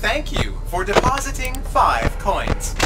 Thank you for depositing five coins.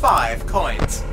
Five coins.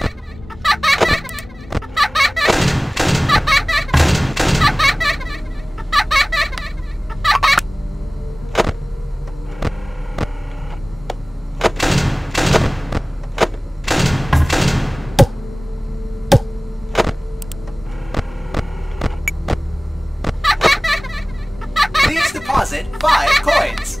Deposit five coins.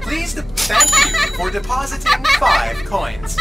Please thank you for depositing five coins.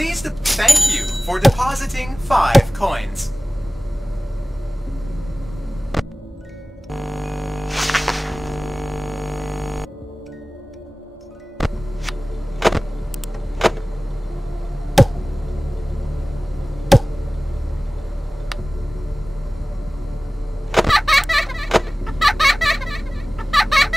Please thank you for depositing five coins.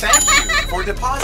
Thank you for depositing